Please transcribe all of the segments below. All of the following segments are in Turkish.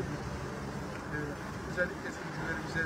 şu bir. Ee, özellikle sürücülerimize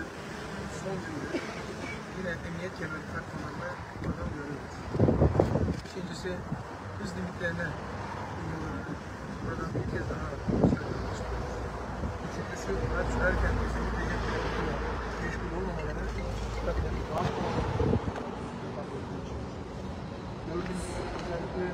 son günde yine emniyet kemeri takmalarını buradan görüyoruz. İkincisi hız limitlerine uymalarını buradan bir kez daha söylemek istiyoruz. Üçüncüsü araç sürerken kesinlikle yetkililerle meşgul olmamaları dikkatleri gördüğünüz gibi özellikle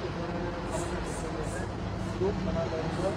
konuları havada meselelerde yol kanallarında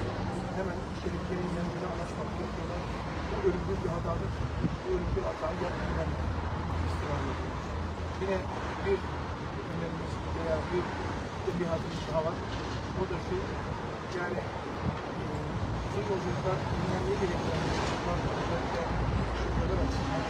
hemen şeritlerin yanında anlaşmak yapıyorlar. Bu ölümcül bir hatadır. Bu ölümcül hatayı yapmadan istirham ediyoruz. Yine bir önerimiz veya bir bir hatımız daha var. O da şu, yani e, uzun yolculuklar dinlenmeye gerekiyor. Çıkmak, özellikle şoförler açısından.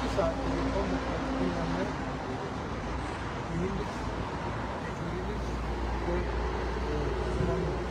Bir saatte bir 10 dakikalık dinlenme mühimdir, mecburidir ve e, önemlidir.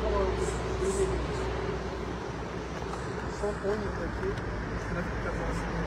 Son olarak söyleyebiliriz. Son 10 yıldaki trafik kazasındaki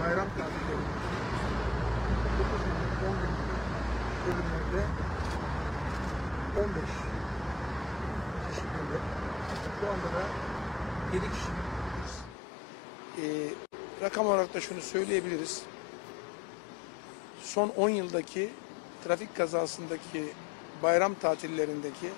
bayram tatilleri 9 günlük, 10 günlük bölümlerde 15 kişi günde. Şu anda da 7 kişi. Ee, rakam olarak da şunu söyleyebiliriz son 10 yıldaki trafik kazasındaki bayram tatillerindeki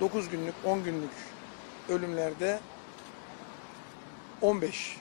9 günlük, 10 günlük ölümlerde 15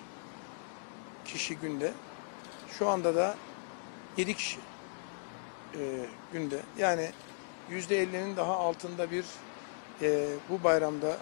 kişi günde. Şu anda da 7 kişi e, günde. Yani %50'nin daha altında bir e, bu bayramda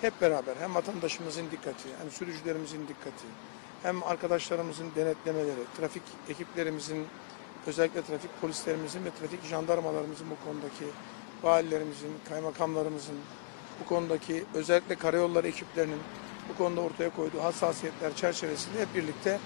hep beraber hem vatandaşımızın dikkati, hem sürücülerimizin dikkati, hem arkadaşlarımızın denetlemeleri, trafik ekiplerimizin, özellikle trafik polislerimizin ve trafik jandarmalarımızın bu konudaki valilerimizin, kaymakamlarımızın bu konudaki özellikle karayolları ekiplerinin bu konuda ortaya koyduğu hassasiyetler çerçevesinde hep birlikte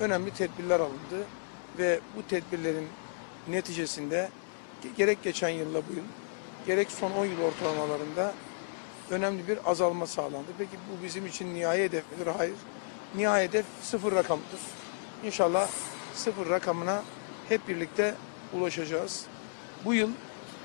önemli tedbirler alındı ve bu tedbirlerin neticesinde gerek geçen yılla bu yıl gerek son 10 yıl ortalamalarında önemli bir azalma sağlandı. Peki bu bizim için nihai hedef midir? Hayır. Nihai hedef sıfır rakamıdır. İnşallah sıfır rakamına hep birlikte ulaşacağız. Bu yıl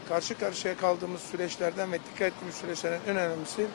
karşı karşıya kaldığımız süreçlerden ve dikkat ettiğimiz süreçlerden en önemlisi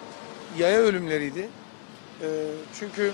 yaya ölümleriydi. Ee, çünkü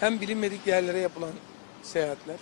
hem bilinmedik yerlere yapılan seyahatler,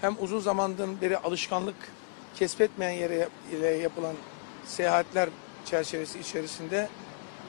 hem uzun zamandan beri alışkanlık kesbetmeyen yere ile yapılan seyahatler çerçevesi içerisinde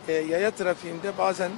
e, yaya trafiğinde bazen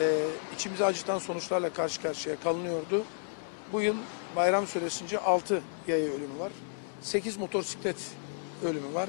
e, içimizi acıtan sonuçlarla karşı karşıya kalınıyordu. Bu yıl bayram süresince 6 yaya ölümü var. 8 motosiklet ölümü var.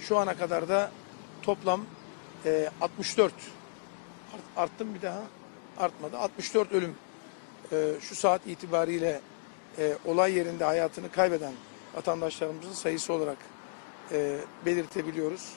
Şu ana kadar da toplam e, 64 Art- arttı mı bir daha? Artmadı. 64 ölüm e, şu saat itibariyle e, olay yerinde hayatını kaybeden vatandaşlarımızın sayısı olarak e, belirtebiliyoruz.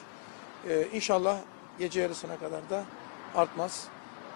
E, inşallah gece yarısına kadar da artmaz.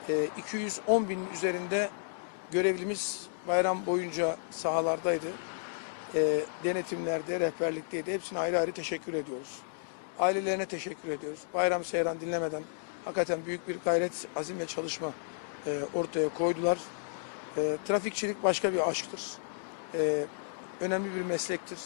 E, 210 bin üzerinde görevlimiz bayram boyunca sahalardaydı. E, denetimlerde, rehberlikteydi. Hepsine ayrı ayrı teşekkür ediyoruz. Ailelerine teşekkür ediyoruz. Bayram seyran dinlemeden hakikaten büyük bir gayret, azim ve çalışma e, ortaya koydular. E, trafikçilik başka bir aşktır. E, önemli bir meslektir.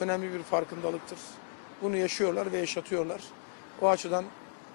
Önemli bir farkındalıktır. Bunu yaşıyorlar ve yaşatıyorlar. O açıdan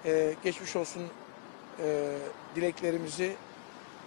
e, geçmiş olsun e, dileklerimizi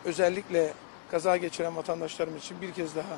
özellikle kaza geçiren vatandaşlarımız için bir kez daha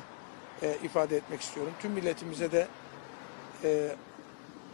e, ifade etmek istiyorum. Tüm milletimize de e,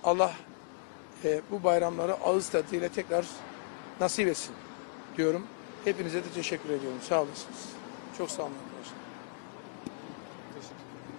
Allah e, bu bayramları ağız tadıyla tekrar nasip etsin diyorum. Hepinize de teşekkür ediyorum. Sağ olasınız. Çok sağ olun arkadaşlar.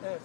Evet.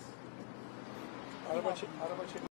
Araba çek, araba çek.